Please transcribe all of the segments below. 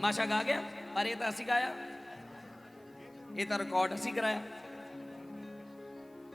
ਮਾਸ਼ਾ ਗਾ ਗਿਆ ਪਰ ਇਹ ਤਾਂ ਅਸੀਂ ਗਾਇਆ ਇਹ ਤਾਂ ਰਿਕਾਰਡ ਅਸੀਂ ਕਰਾਇਆ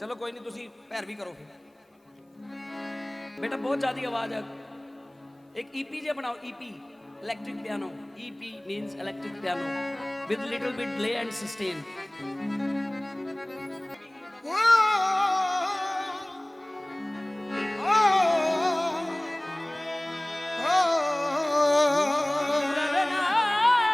ਚਲੋ ਕੋਈ ਨਹੀਂ ਤੁਸੀਂ ਪੈਰ ਵੀ ਕਰੋ ਫਿਰ ਬੇਟਾ ਬਹੁਤ ਜ਼ਿਆਦਾ ਆਵਾਜ਼ ਆ ਇੱਕ ਈਪੀ ਜੇ ਬਣਾਓ EP electric piano EP means electric piano with little bit delay and sustain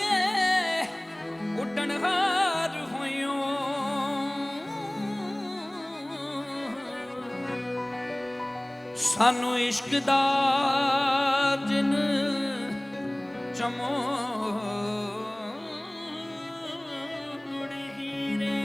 ਕੇ ਉੱਡਣ ਹਾਰ ਹੋਇਓ। ਸਾਨੂੰ ਇਸ਼ਕ ਦਾ ਜਿਨ ਚਮੋੜ ਹੀਰੇ।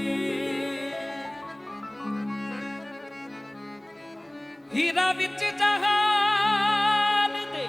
ਹੀਰਾ ਵਿੱਚ ਜਹਾਨ ਦੇ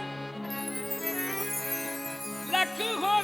ਲੱਖ ਹੋਸਨ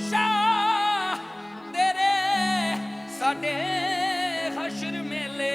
ਸ਼ਾਹ ਤੇਰੇ ਸਾਡੇ ਹਸ਼ਰ ਮੇਲੇ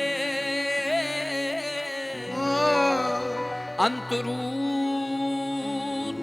ਅੰਤਰੂ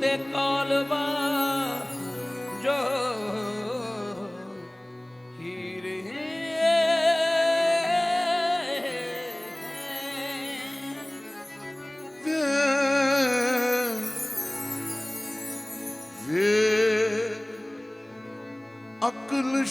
ਤੇ ਕਾਲਵਾ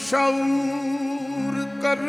ਸ਼ੌਰ ਕਰ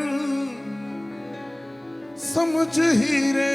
ਸਮਝ ਹੀਰੇ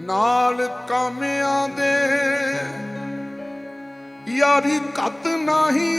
ਨਾਲ ਕਾਮਿਆਂ ਦੇ ਯਾਰੀ ਕਤ ਨਹੀਂ।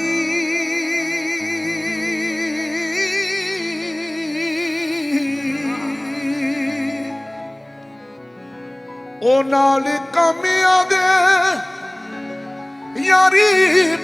ਉਹ ਨਾਲ ਕਾਮਿਆਂ ਦੇ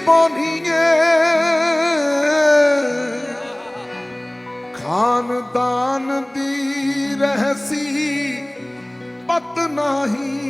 ਯਾਰੀ ਖਾਨਦਾਨ ਦੀ ਰਹਿਸੀ ਪਤ ਨਹੀਂ।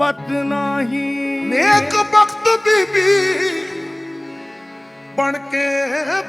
ਰਹਿਸੀ ਪਤ ਨੇਕ ਵਕਤ ਬੀਬੀ ਬਣ ਕੇ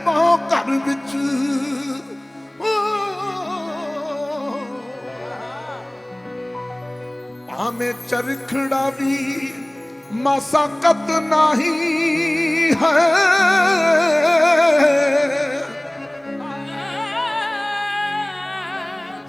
ਪਾਉ ਘਰ ਵਿੱਚ। ਆਵੇਂ ਚਰਖੜਾ ਵੀ ਮਾਸਾ ਕਤ ਨਹੀਂ ਹੈ।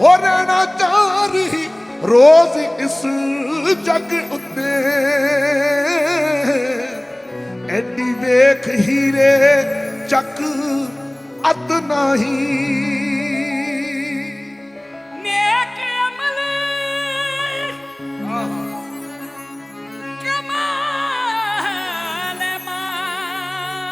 ਹੋ ਰਹਿਣਾ ਚਾਰੀ ਰੋਜ਼ ਇਸ ਜਗ ਉੱਤੇ। ਐਡੀ ਵੇਖ ਹੀਰੇ ਚੱਕ ਅਤ ਨਹੀਂ।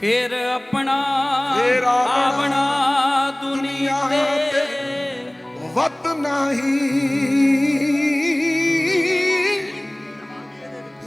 ਫਿਰ ਆਪਣਾ ਫਿਰ ਆਪਣਾ ਆਪਣਾ ਦੁਨੀਆ ਤੇ ਵਤ ਨਹੀਂ।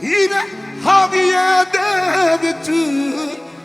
ਹੀਰੇ ਹਾਵੀਏ ਦੇ ਵਿੱਚ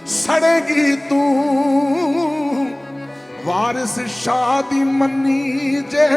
ਸੜੇਗੀ ਤੂੰ। ਵਾਰਿਸ ਸ਼ਾਦੀ ਮੰਨੀ ਜੇ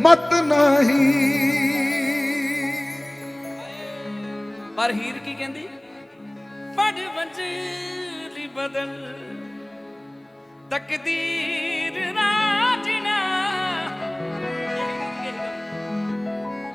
ਮਤ ਨਹੀਂ। ਪਰ ਹੀਰ ਕੀ ਕਹਿੰਦੀ? ਪੜ ਵੰਜਲੀ ਬਦਲ। ਤਕਦੀਰ ਰਾਜਨਾ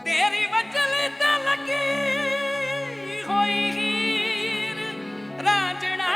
ਤੇਰੀ ਵਜਲ ਤਾਂ ਲੱਗੀ ਹੋਈ ਹੀਰ ਰਾਜਣਾ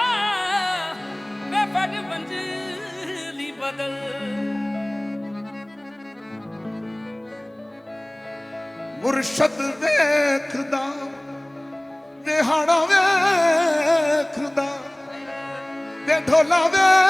ਵੇ ਪੜ ਵੰਜਲੀ ਬਦਲ। ਮੁਰਸ਼ਦ ਵੇਖਦਾ ਵਿਹਾੜਾ ਵੇਖਦਾ ਕੇ ਢੋਲਾ ਵੇਖਦਾ।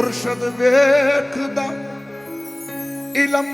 ਮੁਰਸ਼ਦ ਵੇਖਦਾ ਇਲਮ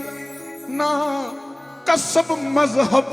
ਨਾ ਕਸਬ ਮਜ਼ਹਬ।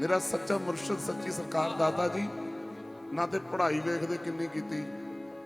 ਮੇਰਾ ਸੱਚਾ ਮੁਰਸ਼ਦ, ਸੱਚੀ ਸਰਕਾਰ ਦਾਦਾ ਜੀ, ਨਾ ਤੇ ਪੜ੍ਹਾਈ ਵੇਖਦੇ ਕਿੰਨੀ ਕੀਤੀ।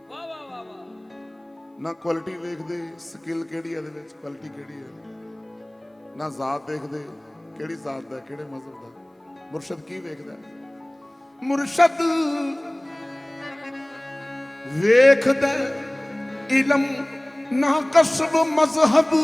ਵਾਹ ਵਾਹ ਵਾਹ ਨਾ ਕੁਆਲਿਟੀ ਵੇਖਦੇ ਸਕਿੱਲ ਕਿਹੜੀ ਹੈ ਇਹਦੇ ਵਿੱਚ ਕੁਆਲਿਟੀ ਕਿਹੜੀ ਹੈ ਨਾ ਜ਼ਾਤ ਦੇਖਦੇ, ਕਿਹੜੀ ਜ਼ਾਤ ਦਾ, ਕਿਹੜੇ ਮਜ਼ਹਬ ਦਾ। ਮੁਰਸ਼ਦ ਕੀ ਵੇਖਦਾ? ਮੁਰਸ਼ਦ ਵੇਖਦਾ ਇਲਮ ਨਾ ਕਸਬ ਮਜ਼ਹਬ।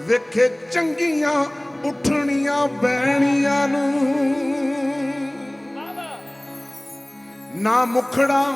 ਵੇਖੇ ਚੰਗੀਆਂ ਉਠਣੀਆਂ ਬਹਿਣੀਆਂ ਨੂੰ। ਨਾ ਮੁਖੜਾ,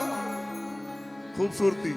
ਖੂਬਸੂਰਤੀ।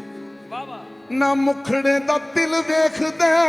ਵਾਹ ਨਾ ਮੁਖੜੇ ਦਾ ਦਿਲ ਵੇਖਦਾ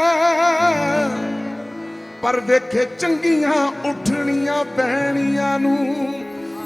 ਪਰ ਵੇਖੇ ਚੰਗੀਆਂ ਉਠਣੀਆਂ ਬਹਿਣੀਆਂ ਨੂੰ।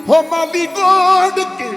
ਹੋ ਮਾਲੀ ਗੋਡ ਕੇ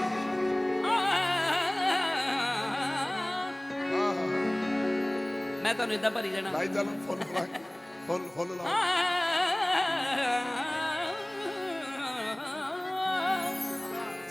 ਮੈਂ ਤੁਹਾਨੂੰ ਇਦਾਂ ਭਰੀ ਦੇਣਾ ਲਾਈ ਚੱਲ, ਫੁੱਲ ਫਲਾ ਫੁੱਲ ਫੁੱਲ ਲਾ।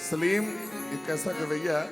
ਸਲੀਮ ਇੱਕ ਐਸਾ ਗਵਈਆ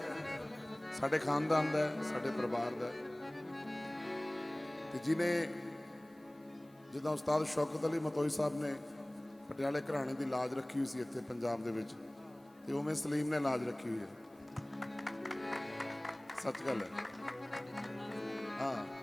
ਸਾਡੇ ਖਾਨਦਾਨ ਦਾ ਸਾਡੇ ਪਰਿਵਾਰ ਦਾ ਤੇ ਜਿਨੇ ਜਿੱਦਾਂ ਉਸਤਾਦ ਸ਼ੌਕਤ ਅਲੀ ਮਤੋਈ ਸਾਹਿਬ ਨੇ ਪਟਿਆਲੇ ਘਰਾਣੇ ਦੀ ਲਾਜ ਰੱਖੀ ਹੋਈ ਸੀ ਇੱਥੇ ਪੰਜਾਬ ਦੇ ਵਿੱਚ, ਤੇ ਉਵੇਂ ਸਲੀਮ ਨੇ ਲਾਜ ਰੱਖੀ ਹੋਈ ਹੈ। ਸੱਚ ਗੱਲ ਹੈ। ਹਾਂ।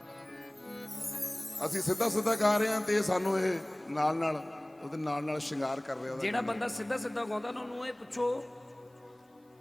ਅਸੀਂ ਸਿੱਧਾ ਸਿੱਧਾ ਗਾ ਰਹੇ ਹਾਂ ਤੇ ਸਾਨੂੰ ਇਹ ਨਾਲ ਨਾਲ ਉਹਦੇ ਨਾਲ ਨਾਲ ਸ਼ਿੰਗਾਰ ਕਰ ਰਿਹਾ ਜਿਹੜਾ ਬੰਦਾ ਸਿੱਧਾ ਸਿੱਧਾ ਗਾਉਂਦਾ ਉਹਨੂੰ ਇਹ ਪੁੱਛੋ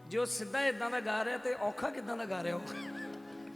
ਜੇ ਉਹ ਸਿੱਧਾ ਇਦਾਂ ਦਾ ਗਾ ਰਿਹਾ ਤੇ ਔਖਾ ਕਿਦਾਂ ਦਾ ਗਾ ਰਿਹਾ ਉਹ?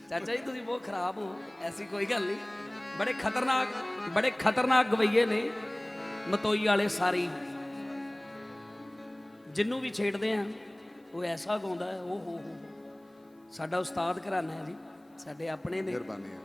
ਚਾਚਾ ਜੀ ਤੁਸੀਂ ਬਹੁਤ ਖਰਾਬ ਹੋ ਐਸੀ ਕੋਈ ਗੱਲ ਨਹੀਂ। ਬੜੇ ਖਤਰਨਾਕ ਬੜੇ ਖਤਰਨਾਕ ਗਵਈਏ ਨੇ ਮਤੋਈ ਵਾਲੇ ਸਾਰੀ। ਜਿੰਨੂੰ ਵੀ ਛੇੜਦੇ ਆ ਉਹ ਐਸਾ ਗਾਉਂਦਾ ਹੈ ਉਹ ਹੋ ਹੋ ਸਾਡਾ ਉਸਤਾਦ ਘਰਾਣਾ ਹੈ ਜੀ ਸਾਡੇ ਆਪਣੇ ਨੇ। ਮਿਹਰਬਾਨੀ ਹੈ।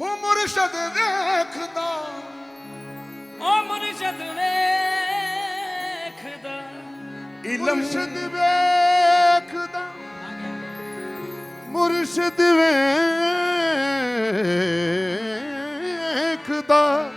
ਉਹ ਮੁਰਸ਼ਦ ਵੇਖਦਾ। ਓ ਮੁਰਸ਼ਦ ਵੇਖਦਾ। ਇਲਮ ਮੁਰਸ਼ਦ ਵੇਖਦਾ। ਮੁਰਸ਼ਦ ਵੇਖਦਾ।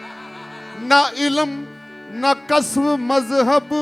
ਨਾ ਇਲਮ ਨਾ ਕਸਬ ਮਜ਼ਹਬ।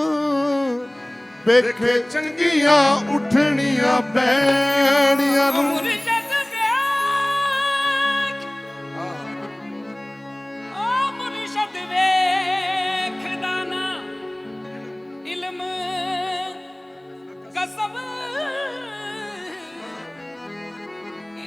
ਵੇਖੇ ਚੰਗੀਆਂ ਉਠਣੀਆਂ ਬੈਣੀਆਂ ਨੂੰ।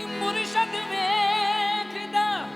ਮੁਰਸ਼ਦ ਵੇਖਦਾ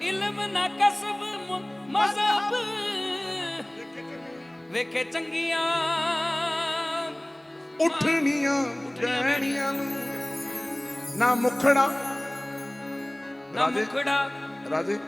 ਇਲਮ ਨਾ ਕਸਬ ਮ- ਮਜ਼ਹਬ। ਵੇਖੇ ਚੰਗੀਆਂ। ਉਠਣੀਆਂ ਬਹਿਣੀਆਂ ਨੂੰ। ਨਾ ਮੁਖੜਾ। ਨਾ। ਮੁਖੜਾ। ਰਾਜੇ।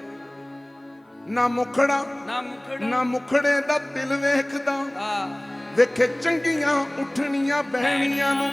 ਨਾ ਮੁਖੜਾ। ਨਾ ਮੁਖੜਾ। ਨਾ ਮੁਖੜੇ ਦਾ ਦਿਲ ਵੇਖਦਾ। ਆ ਵੇਖੇ ਚੰਗੀਆਂ ਉਠਣੀਆਂ ਬਹਿਣੀਆਂ ਨੂੰ।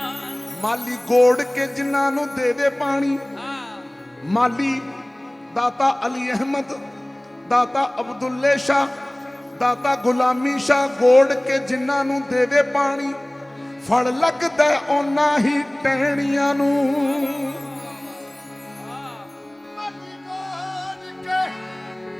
ਮਾਲੀ ਗੋੜ ਕੇ ਜਿਨ੍ਹਾਂ ਨੂੰ ਦੇਵੇ ਪਾਣੀ। ਆ ਮਾਲੀ ਦਾਤਾ ਅਲੀ ਅਹਿਮਦ ਦਾਤਾ ਅਬਦੁੱਲੇ ਸ਼ਾ ਦਾਤਾ ਗੁਲਾਮੀ ਸ਼ਾ ਗੋੜ ਕੇ ਜਿਨ੍ਹਾਂ ਨੂੰ ਦੇਵੇ ਪਾਣੀ। ਫੜ ਲੱਗਦਾ ਉਹਨਾਂ ਹੀ ਟਹਿਣੀਆਂ ਨੂੰ।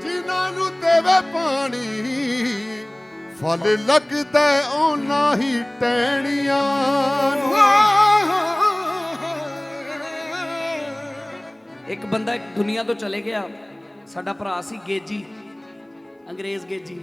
ਜਿਨ੍ਹਾਂ ਨੂੰ ਦੇਵੇ ਪਾਣੀ। ਫਲ ਲੱਗਦਾ ਉਹਨਾਂ ਹੀ ਟਹਿਣੀਆਂ ਇੱਕ ਬੰਦਾ ਇੱਕ ਦੁਨੀਆ ਤੋਂ ਚਲੇ ਗਿਆ ਸਾਡਾ ਭਰਾ ਸੀ ਗੇਜੀ ਅੰਗਰੇਜ਼ ਗੇਜੀ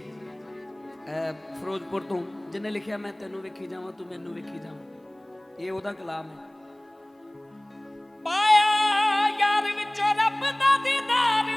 ਫਿਰੋਜ਼ਪੁਰ ਤੋਂ। ਜਿਹਨੇ ਲਿਖਿਆ ਮੈਂ ਤੈਨੂੰ ਵੇਖੀ ਜਾਵਾਂ ਤੂੰ ਮੈਨੂੰ ਵੇਖੀ ਜਾਵਾਂ। ਇਹ ਉਹਦਾ ਕਲਾਮ ਹੈ। ਪਾਇਆ ਯਾਰ ਵਿੱਚੋਂ ਰੱਬ ਦਾ ਦੀਦਾਰ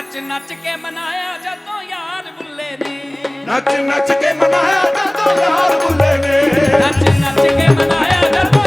ਨੱਚ ਨੱਚ ਕੇ ਮਨਾਇਆ ਜਦੋਂ ਯਾਰ ਬੁੱਲੇ ਨੇ। ਨੱਚ ਨੱਚ ਕੇ ਮਨਾਇਆ ਜਦੋਂ ਯਾਰ ਬੁੱਲੇ ਨੇ। ਨੱਚ ਨੱਚ ਕੇ ਮਨਾਇਆ ਜਦੋਂ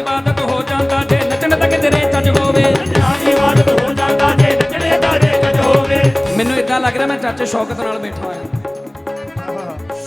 ਇਬਾਦਤ ਹੋ ਜਾਂਦਾ ਜੇ ਨੱਚਣ ਦਾ ਕਿਦਰੇ ਚੱਜ ਹੋਵੇ। ਨਾਮ ਇਬਾਦਤ ਹੋ ਜਾਂਦਾ ਜੇ ਨੱਚਣੇ ਦਾ ਜੇ ਚੱਜ ਹੋਵੇ ਮੈਨੂੰ ਇਦਾਂ ਲੱਗ ਰਿਹਾ ਮੈਂ ਚਾਚੇ ਸ਼ੌਕਤ ਨਾਲ ਬੈਠਾ ਹੋਇਆ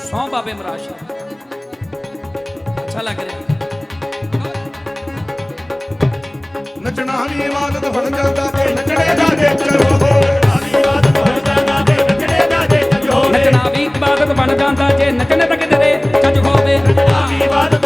ਸੌ ਬਾਬੇ ਮਰਾਸ਼ ਅੱਛਾ ਲੱਗ ਰਿਹਾ। ਨੱਚਣਾ ਵੀ ਇਬਾਦਤ ਬਣ ਜਾਂਦਾ ਤੇ ਨੱਚਣੇ ਦਾ ਦੇ ਚਲੋ ਨੱਚਣਾ ਵੀ ਇਬਾਦਤ ਬਣ ਜਾਂਦਾ ਜੇ ਨੱਚਣੇ ਤੱਕ ਦੇ ਚੱਜ ਹੋਵੇ। ਨੱਚਣਾ ਵੀ ਇਬਾਦਤ